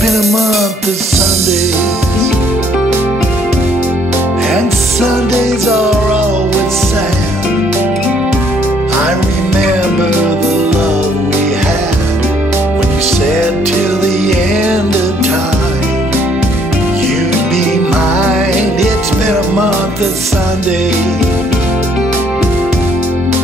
been a month of Sundays, and Sundays are always sad. I remember the love we had when you said till the end of time you'd be mine. It's been a month of Sundays.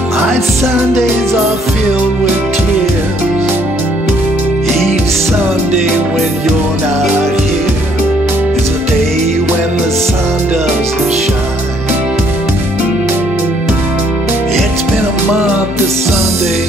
My Sundays are filled with Sunday.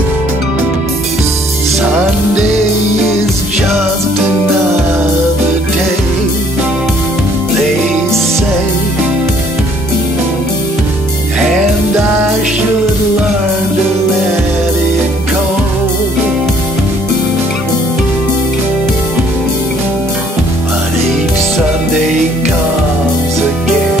day comes again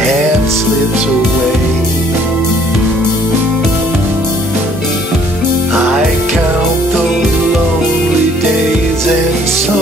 and slips away. I count those lonely days and so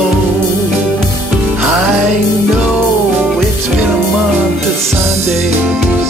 I know it's been a month of Sundays.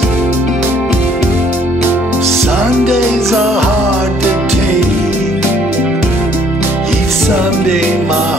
Sundays are hard to take. Each Sunday my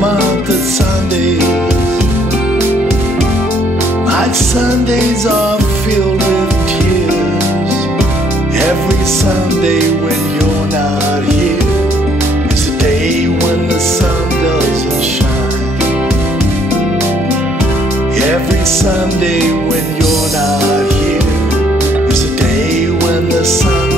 mounted Sundays. My Sundays are filled with tears. Every Sunday when you're not here is a day when the sun doesn't shine. Every Sunday when you're not